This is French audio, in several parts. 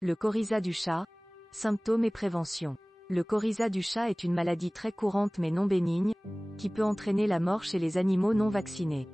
Le coryza du chat. Symptômes et prévention. Le coryza du chat est une maladie très courante mais non bénigne, qui peut entraîner la mort chez les animaux non vaccinés.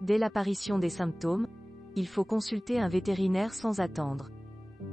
Dès l'apparition des symptômes, il faut consulter un vétérinaire sans attendre.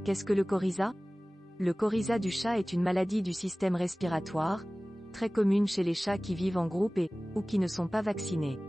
Qu'est-ce que le coryza Le coryza du chat est une maladie du système respiratoire, très commune chez les chats qui vivent en groupe et, ou qui ne sont pas vaccinés.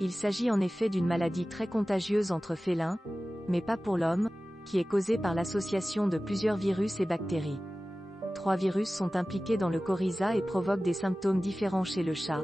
Il s'agit en effet d'une maladie très contagieuse entre félins, mais pas pour l'homme, qui est causée par l'association de plusieurs virus et bactéries. Trois virus sont impliqués dans le coryza et provoquent des symptômes différents chez le chat.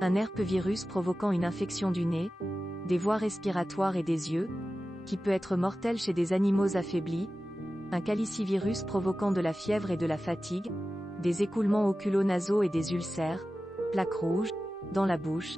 Un herpevirus provoquant une infection du nez, des voies respiratoires et des yeux, qui peut être mortel chez des animaux affaiblis, un calicivirus provoquant de la fièvre et de la fatigue, des écoulements oculo-nasaux et des ulcères, plaques rouges, dans la bouche.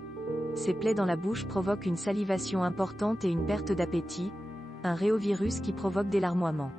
Ces plaies dans la bouche provoquent une salivation importante et une perte d'appétit, un réovirus qui provoque des larmoiements.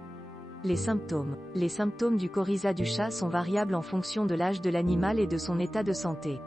Les symptômes. Les symptômes du coryza du chat sont variables en fonction de l'âge de l'animal et de son état de santé.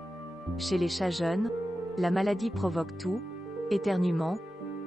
Chez les chats jeunes, la maladie provoque tout, éternuement,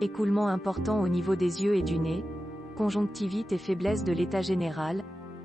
écoulement important au niveau des yeux et du nez, conjonctivite et faiblesse de l'état général,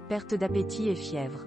perte d'appétit et fièvre.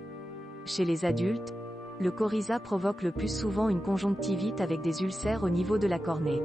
Chez les adultes, le coryza provoque le plus souvent une conjonctivite avec des ulcères au niveau de la cornée.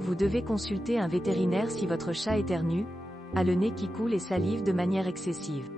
Vous devez consulter un vétérinaire si votre chat éternue, a le nez qui coule et salive de manière excessive.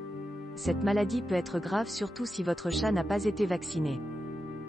Cette maladie peut être grave surtout si votre chat n'a pas été vacciné.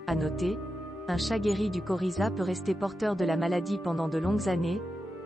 À noter, un chat guéri du coryza peut rester porteur de la maladie pendant de longues années,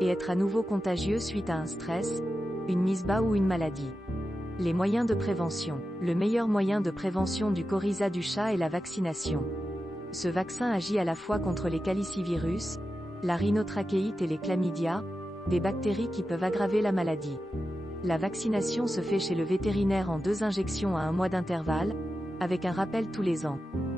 et être à nouveau contagieux suite à un stress, une mise bas ou une maladie. Les moyens de prévention. Le meilleur moyen de prévention du coryza du chat est la vaccination. Ce vaccin agit à la fois contre les calicivirus, la rhinotrachéite et les chlamydia, des bactéries qui peuvent aggraver la maladie. La vaccination se fait chez le vétérinaire en deux injections à un mois d'intervalle, avec un rappel tous les ans.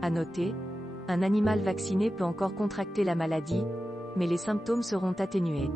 À noter, un animal vacciné peut encore contracter la maladie, mais les symptômes seront atténués.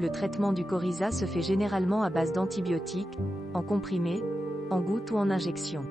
Le traitement du coryza se fait généralement à base d'antibiotiques, en comprimé, en gouttes ou en injection.